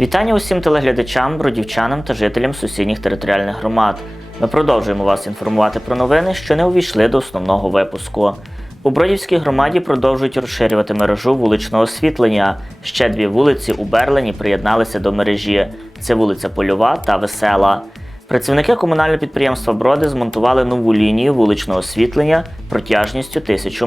Вітання усім телеглядачам, бродівчанам та жителям сусідніх територіальних громад. Ми продовжуємо вас інформувати про новини, що не увійшли до основного випуску. У Бродівській громаді продовжують розширювати мережу вуличного освітлення. Ще дві вулиці у Берлені приєдналися до мережі. Це вулиця Польова та Весела. Працівники комунального підприємства Броди змонтували нову лінію вуличного освітлення протяжністю 1000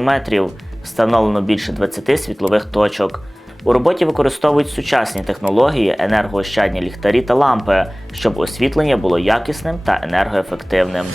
метрів. Встановлено більше 20 світлових точок. У роботі використовують сучасні технології, енергоощадні ліхтарі та лампи, щоб освітлення було якісним та енергоефективним.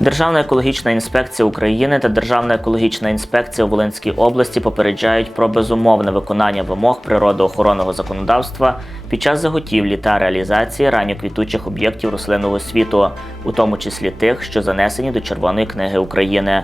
Державна екологічна інспекція України та Державна екологічна інспекція у Волинській області попереджають про безумовне виконання вимог природоохоронного законодавства під час заготівлі та реалізації ранньоквітучих об'єктів рослинного світу, у тому числі тих, що занесені до Червоної книги України.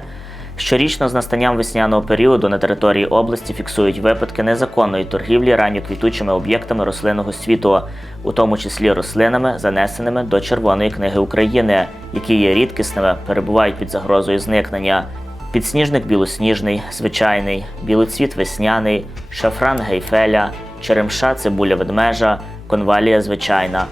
Щорічно з настанням весняного періоду на території області фіксують випадки незаконної торгівлі ранньоквітучими об'єктами рослинного світу, у тому числі рослинами, занесеними до Червоної книги України, які є рідкісними, перебувають під загрозою зникнення. Підсніжник білосніжний, звичайний, білоцвіт весняний, шафран гейфеля, черемша цибуля ведмежа, конвалія звичайна.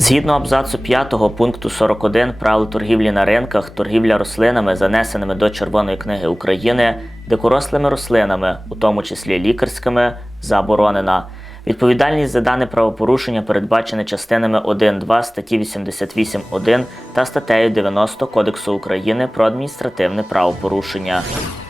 Згідно абзацу 5 пункту 41 правил торгівлі на ринках, торгівля рослинами, занесеними до Червоної книги України, дикорослими рослинами, у тому числі лікарськими, заборонена. Відповідальність за дане правопорушення передбачена частинами 1.2 статті 88.1 та статтею 90 Кодексу України про адміністративне правопорушення.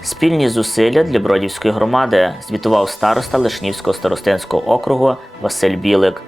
Спільні зусилля для Бродівської громади звітував староста Лишнівського старостинського округу Василь Білик.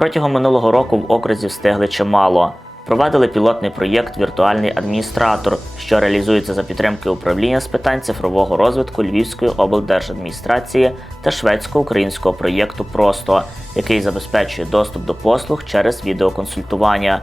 Протягом минулого року в окрузі встигли чимало. Провадили пілотний проєкт Віртуальний адміністратор, що реалізується за підтримки управління з питань цифрового розвитку Львівської облдержадміністрації та шведсько-українського проєкту Просто, який забезпечує доступ до послуг через відеоконсультування.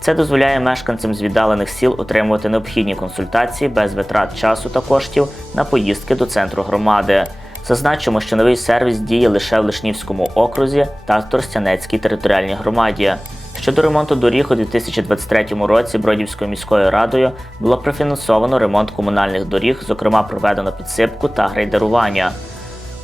Це дозволяє мешканцям з віддалених сіл отримувати необхідні консультації без витрат часу та коштів на поїздки до центру громади. Зазначимо, що новий сервіс діє лише в Лишнівському окрузі та Торстянецькій територіальній громаді. Щодо ремонту доріг у 2023 році Бродівською міською радою було профінансовано ремонт комунальних доріг, зокрема проведено підсипку та грейдерування.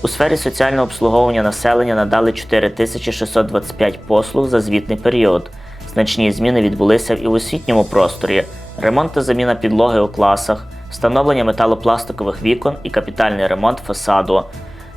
У сфері соціального обслуговування населення надали 4625 послуг за звітний період. Значні зміни відбулися і в освітньому просторі: ремонт та заміна підлоги у класах, встановлення металопластикових вікон і капітальний ремонт фасаду.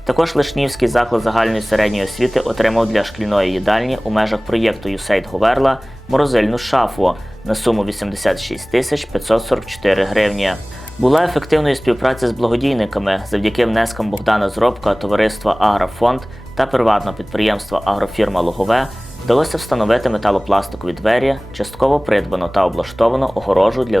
Також Лишнівський заклад загальної середньої освіти отримав для шкільної їдальні у межах проєкту USAID Говерла морозильну шафу на суму 86 тисяч 544 гривні. Була ефективною співпраця з благодійниками завдяки внескам Богдана Зробка, товариства Агрофонд та приватного підприємства Агрофірма Лугове вдалося встановити металопластикові двері, частково придбано та облаштовано огорожу для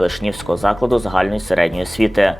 Лишнівського закладу загальної середньої освіти.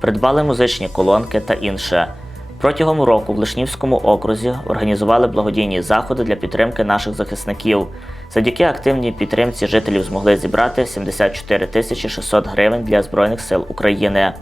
Придбали музичні колонки та інше. Протягом року в Лишнівському окрузі організували благодійні заходи для підтримки наших захисників. Завдяки активній підтримці жителів змогли зібрати 74 тисячі 600 гривень для Збройних сил України.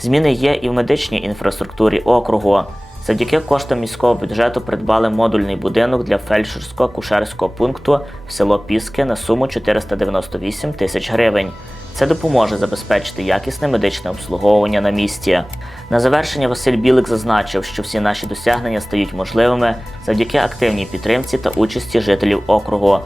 Зміни є і в медичній інфраструктурі округу. Завдяки коштам міського бюджету придбали модульний будинок для фельдшерсько-кушерського пункту в село Піски на суму 498 тисяч гривень. Це допоможе забезпечити якісне медичне обслуговування на місці. На завершення Василь Білик зазначив, що всі наші досягнення стають можливими завдяки активній підтримці та участі жителів округу.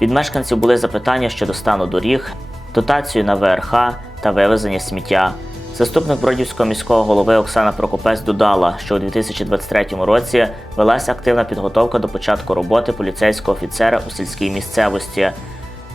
Від мешканців були запитання щодо стану доріг, дотацію на ВРХ та вивезення сміття. Заступник Бродівського міського голови Оксана Прокопець додала, що у 2023 році велася активна підготовка до початку роботи поліцейського офіцера у сільській місцевості.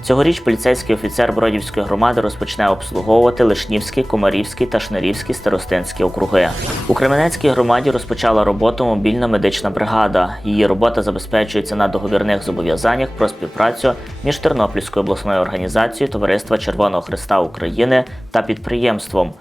Цьогоріч поліцейський офіцер Бродівської громади розпочне обслуговувати Лишнівський, Комарівський та Шнирівський старостинські округи. У Кременецькій громаді розпочала роботу мобільна медична бригада. Її робота забезпечується на договірних зобов'язаннях про співпрацю між Тернопільською обласною організацією Товариства Червоного Христа України та підприємством.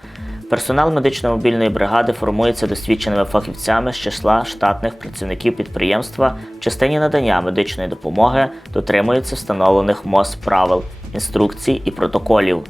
Персонал медично-мобільної бригади формується досвідченими фахівцями з числа штатних працівників підприємства в частині надання медичної допомоги, дотримуються встановлених МОЗ правил, інструкцій і протоколів.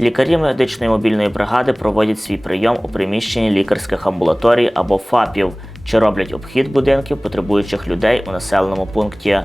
Лікарі медичної мобільної бригади проводять свій прийом у приміщенні лікарських амбулаторій або ФАПів чи роблять обхід будинків потребуючих людей у населеному пункті.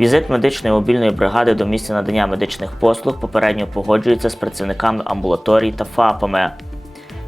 Візит медичної мобільної бригади до місця надання медичних послуг попередньо погоджується з працівниками амбулаторій та ФАПами.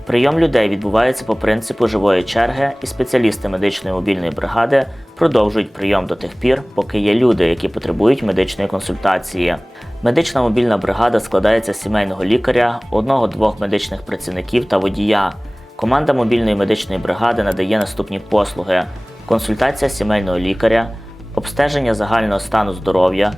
Прийом людей відбувається по принципу живої черги, і спеціалісти медичної мобільної бригади продовжують прийом до тих пір, поки є люди, які потребують медичної консультації. Медична мобільна бригада складається з сімейного лікаря, одного-двох медичних працівників та водія. Команда мобільної медичної бригади надає наступні послуги: консультація сімейного лікаря, обстеження загального стану здоров'я,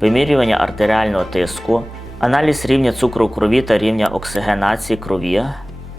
вимірювання артеріального тиску, аналіз рівня цукру в крові та рівня оксигенації крові,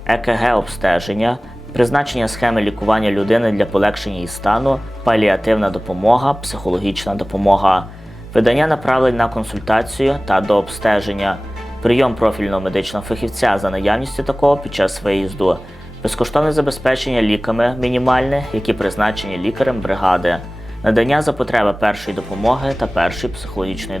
ЕКГ обстеження, призначення схеми лікування людини для полегшення її стану, паліативна допомога, психологічна допомога, видання направлень на консультацію та до обстеження, прийом профільного медичного фахівця за наявністю такого під час виїзду, безкоштовне забезпечення ліками мінімальне, які призначені лікарем бригади, надання за потреби першої допомоги та першої психологічної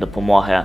допомоги.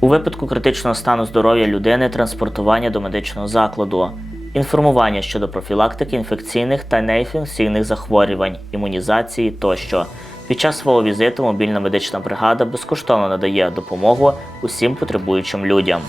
У випадку критичного стану здоров'я людини транспортування до медичного закладу, інформування щодо профілактики інфекційних та неінфекційних захворювань, імунізації тощо. Під час свого візиту мобільна медична бригада безкоштовно надає допомогу усім потребуючим людям.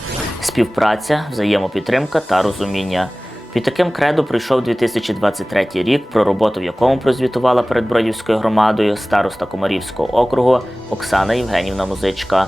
Співпраця, взаємопідтримка та розуміння. Під таким кредо прийшов 2023 рік, про роботу в якому прозвітувала перед Бродівською громадою староста Комарівського округу Оксана Євгенівна Музичка.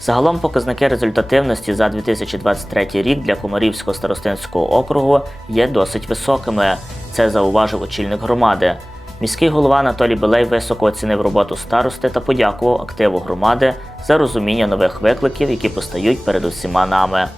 Загалом показники результативності за 2023 рік для Комарівського старостинського округу є досить високими. Це зауважив очільник громади. Міський голова Анатолій Белей високо оцінив роботу старости та подякував активу громади за розуміння нових викликів, які постають перед усіма нами.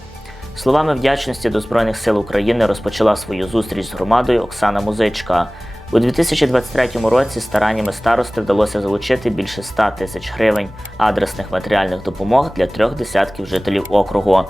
Словами вдячності до Збройних сил України розпочала свою зустріч з громадою Оксана Музичка. У 2023 році стараннями старости вдалося залучити більше 100 тисяч гривень адресних матеріальних допомог для трьох десятків жителів округу.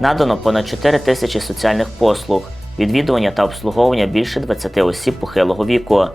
Надано понад 4 тисячі соціальних послуг, відвідування та обслуговування більше 20 осіб похилого віку.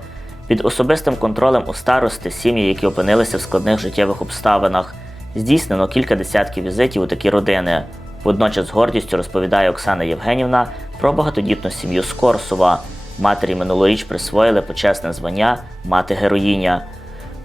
Під особистим контролем у старости сім'ї, які опинилися в складних життєвих обставинах. Здійснено кілька десятків візитів у такі родини. Водночас з гордістю розповідає Оксана Євгенівна про багатодітну сім'ю з Корсова. Матері минулоріч присвоїли почесне звання мати героїня.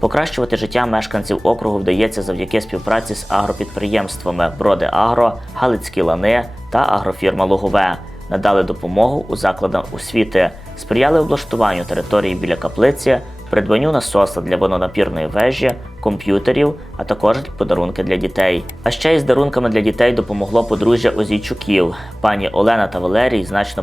Покращувати життя мешканців округу вдається завдяки співпраці з агропідприємствами Броди Агро, Галицькі лани та агрофірма Логове. Надали допомогу у закладах освіти, сприяли облаштуванню території біля каплиці, придбанню насоса для водонапірної вежі, комп'ютерів, а також подарунки для дітей. А ще із дарунками для дітей допомогло подружжя Озійчуків. Пані Олена та Валерій значно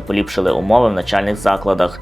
поліпшили умови в начальних закладах.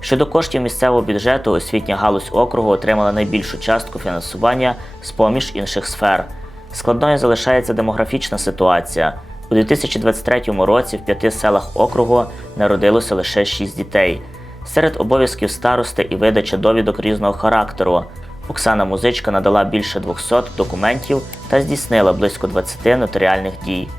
Щодо коштів місцевого бюджету, освітня галузь округу отримала найбільшу частку фінансування з поміж інших сфер. Складною залишається демографічна ситуація. У 2023 році в п'яти селах округу народилося лише 6 дітей. Серед обов'язків старости і видача довідок різного характеру. Оксана Музичка надала більше 200 документів та здійснила близько 20 нотаріальних дій.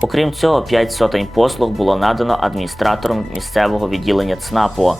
Окрім цього, 5 сотень послуг було надано адміністратором місцевого відділення ЦНАПу.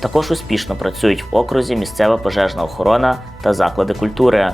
Також успішно працюють в окрузі місцева пожежна охорона та заклади культури.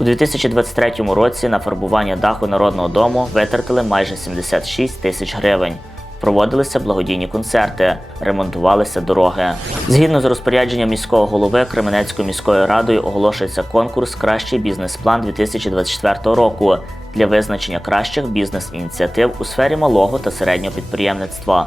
У 2023 році на фарбування даху народного дому витратили майже 76 тисяч гривень. Проводилися благодійні концерти, ремонтувалися дороги. Згідно з розпорядженням міського голови Кременецькою міською радою оголошується конкурс Кращий бізнес-план 2024 року для визначення кращих бізнес-ініціатив у сфері малого та середнього підприємництва.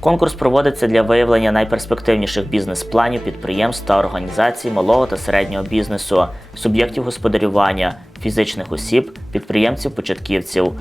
Конкурс проводиться для виявлення найперспективніших бізнес-планів підприємств та організацій малого та середнього бізнесу, суб'єктів господарювання, фізичних осіб, підприємців-початківців,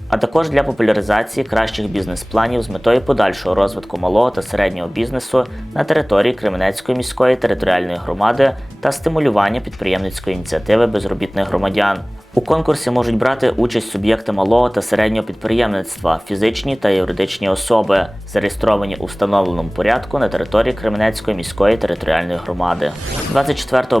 а також для популяризації кращих бізнес-планів з метою подальшого розвитку малого та середнього бізнесу на території Кременецької міської територіальної громади та стимулювання підприємницької ініціативи безробітних громадян. У конкурсі можуть брати участь суб'єкти малого та середнього підприємництва, фізичні та юридичні особи, зареєстровані у встановленому порядку на території Кременецької міської територіальної громади. 24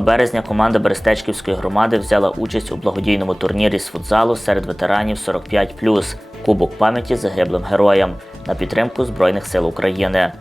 березня команда Берестечківської громади взяла участь у благодійному турнірі з футзалу серед ветеранів 45+, Кубок пам'яті загиблим героям на підтримку Збройних сил України.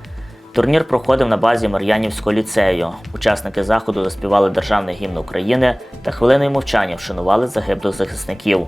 Турнір проходив на базі Мар'янівського ліцею. Учасники заходу заспівали державний гімн України та хвилиною мовчання вшанували загиблих захисників.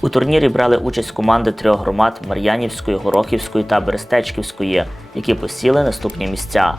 У турнірі брали участь команди трьох громад Мар'янівської, Горохівської та Берестечківської, які посіли наступні місця.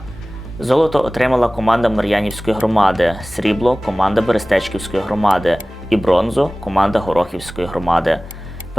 Золото отримала команда Мар'янівської громади, срібло команда Берестечківської громади і бронзу команда Горохівської громади.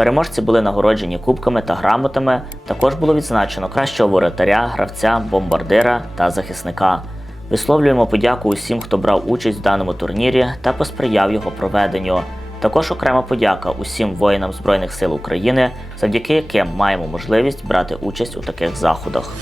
Переможці були нагороджені кубками та грамотами. Також було відзначено кращого воротаря, гравця, бомбардира та захисника. Висловлюємо подяку усім, хто брав участь в даному турнірі та посприяв його проведенню. Також окрема подяка усім воїнам Збройних сил України, завдяки яким маємо можливість брати участь у таких заходах.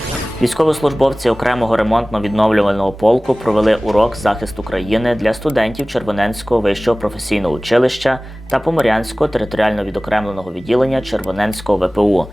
Військовослужбовці окремого ремонтно-відновлювального полку провели урок захисту країни для студентів Червоненського вищого професійного училища та Поморянського територіально відокремленого відділення Червоненського ВПУ.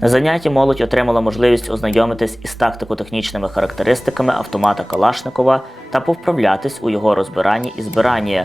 На занятті молодь отримала можливість ознайомитись із тактико-технічними характеристиками автомата Калашникова та повправлятись у його розбиранні і збиранні.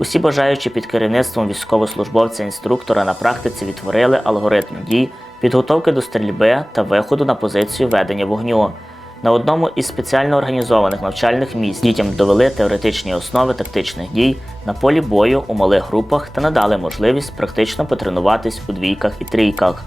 Усі бажаючі під керівництвом військовослужбовця-інструктора на практиці відтворили алгоритм дій, підготовки до стрільби та виходу на позицію ведення вогню. На одному із спеціально організованих навчальних місць дітям довели теоретичні основи тактичних дій на полі бою у малих групах та надали можливість практично потренуватись у двійках і трійках.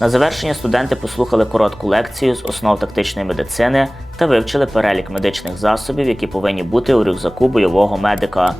На завершення студенти послухали коротку лекцію з основ тактичної медицини та вивчили перелік медичних засобів, які повинні бути у рюкзаку бойового медика.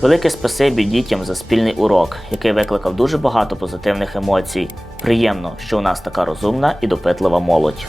Велике спасибі дітям за спільний урок, який викликав дуже багато позитивних емоцій. Приємно, що у нас така розумна і допитлива молодь.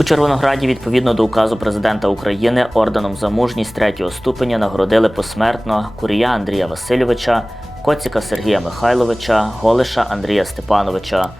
У Червонограді, відповідно до указу президента України, орденом за мужність третього ступеня нагородили посмертно Курія Андрія Васильовича, Коціка Сергія Михайловича, Голиша Андрія Степановича.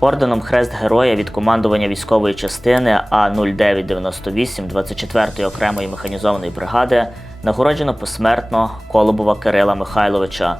Орденом Хрест Героя від командування військової частини А0998 24-ї окремої механізованої бригади нагороджено посмертно Колобова Кирила Михайловича.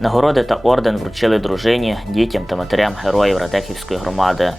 Нагороди та орден вручили дружині, дітям та матерям героїв Радехівської громади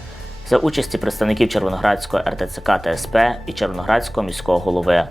за участі представників Червоноградського РТЦК та СП і Червоноградського міського голови.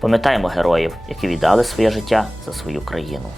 Пам'ятаємо героїв, які віддали своє життя за свою країну.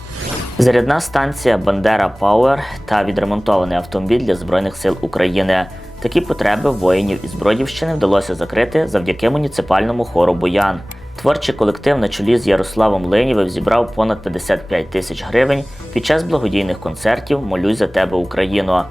Зарядна станція Бандера Пауер та відремонтований автомобіль для Збройних сил України. Такі потреби воїнів із Бродівщини вдалося закрити завдяки муніципальному хору Боян. Творчий колектив на чолі з Ярославом Ленєвим зібрав понад 55 тисяч гривень під час благодійних концертів Молюсь за тебе Україно.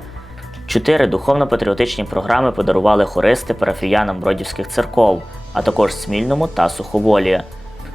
Чотири духовно-патріотичні програми подарували хористи парафіянам бродівських церков, а також Смільному та Суховолі.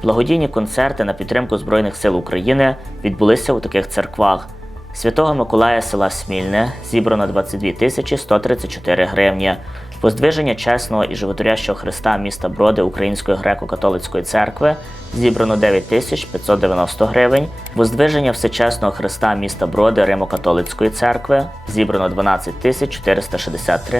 Благодійні концерти на підтримку Збройних сил України відбулися у таких церквах. Святого Миколая села Смільне зібрано 22 тисячі 134 гривні. Воздвиження чесного і животворящого Христа міста Броди Української греко-католицької церкви зібрано 9 тисяч 590 гривень. Воздвиження Всечесного Христа міста Броди Римо-католицької церкви зібрано 12 тисяч 463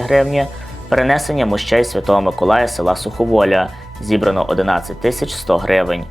гривні. Перенесення мощей Святого Миколая села Суховоля зібрано 11 тисяч 100 гривень.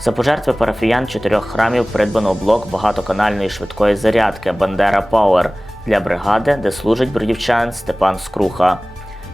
За пожертви парафіян чотирьох храмів придбано блок багатоканальної швидкої зарядки Бандера Пауер для бригади, де служить бродівчан Степан Скруха.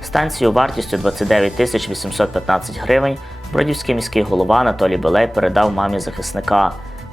Станцію вартістю 29 тисяч 815 гривень бродівський міський голова Анатолій Белей передав мамі захисника.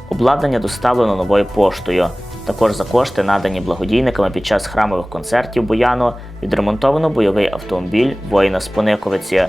Обладнання доставлено новою поштою. Також за кошти, надані благодійниками під час храмових концертів Бояну, відремонтовано бойовий автомобіль воїна Спониковиці.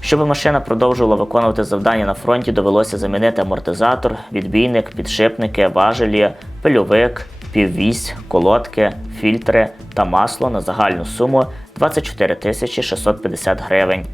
Щоб машина продовжувала виконувати завдання на фронті, довелося замінити амортизатор, відбійник, підшипники, важелі, пильовик, піввісь, колодки, фільтри та масло на загальну суму 24 тисячі 650 гривень.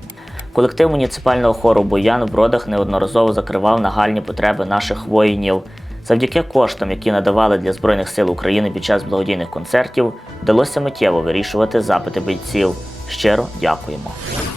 Колектив муніципального хору Боян в бродах неодноразово закривав нагальні потреби наших воїнів. Завдяки коштам, які надавали для Збройних сил України під час благодійних концертів, вдалося миттєво вирішувати запити бійців. Щиро дякуємо.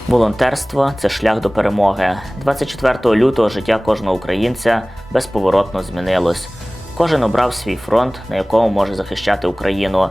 Волонтерство це шлях до перемоги. 24 лютого життя кожного українця безповоротно змінилось. Кожен обрав свій фронт, на якому може захищати Україну.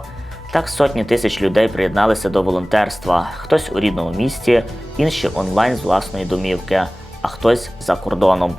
Так сотні тисяч людей приєдналися до волонтерства. Хтось у рідному місті, інші онлайн з власної домівки, а хтось за кордоном.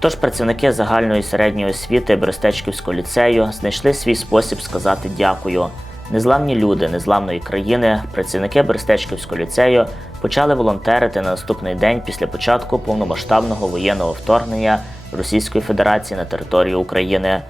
Тож працівники загальної середньої освіти Берестечківського ліцею знайшли свій спосіб сказати дякую. Незламні люди незламної країни, працівники Берестечківського ліцею почали волонтерити на наступний день після початку повномасштабного воєнного вторгнення Російської Федерації на територію України.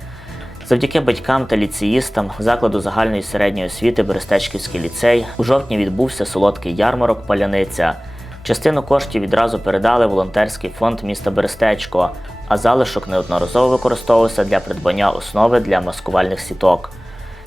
Завдяки батькам та ліцеїстам закладу загальної середньої освіти Берестечківський ліцей у жовтні відбувся солодкий ярмарок Паляниця. Частину коштів відразу передали волонтерський фонд міста Берестечко, а залишок неодноразово використовувався для придбання основи для маскувальних сіток.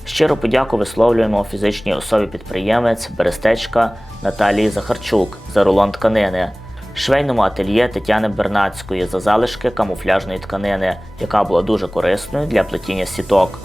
Щиру подяку висловлюємо фізичній особі підприємець Берестечка Наталії Захарчук за рулон тканини, швейному ательє Тетяни Бернацької за залишки камуфляжної тканини, яка була дуже корисною для плетіння сіток.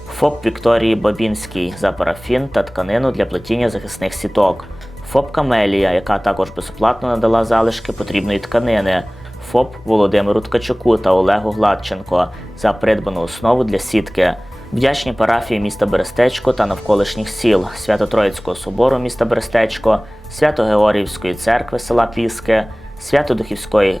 ФОП Вікторії Бабінській за парафін та тканину для плетіння захисних сіток. ФОП Камелія, яка також безоплатно надала залишки потрібної тканини. ФОП Володимиру Ткачуку та Олегу Гладченко за придбану основу для сітки. Вдячні парафії міста Берестечко та навколишніх сіл Свято-Троїцького собору міста Берестечко, Свято-Георгіївської церкви села Піски, Свято-Духівської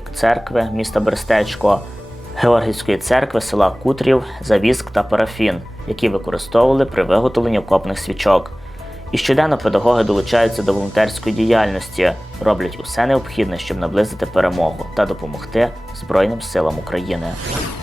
церкви міста Берестечко, Георгіївської церкви села Кутрів Завіск та парафін, які використовували при виготовленні окопних свічок. І щоденно педагоги долучаються до волонтерської діяльності, роблять усе необхідне, щоб наблизити перемогу та допомогти Збройним силам України.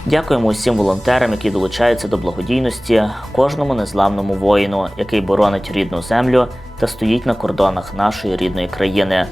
Дякуємо усім волонтерам, які долучаються до благодійності, кожному незламному воїну, який боронить рідну землю та стоїть на кордонах нашої рідної країни.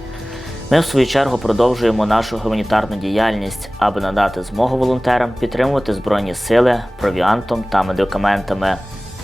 Ми, в свою чергу, продовжуємо нашу гуманітарну діяльність, аби надати змогу волонтерам підтримувати збройні сили провіантом та медикаментами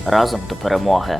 разом до перемоги.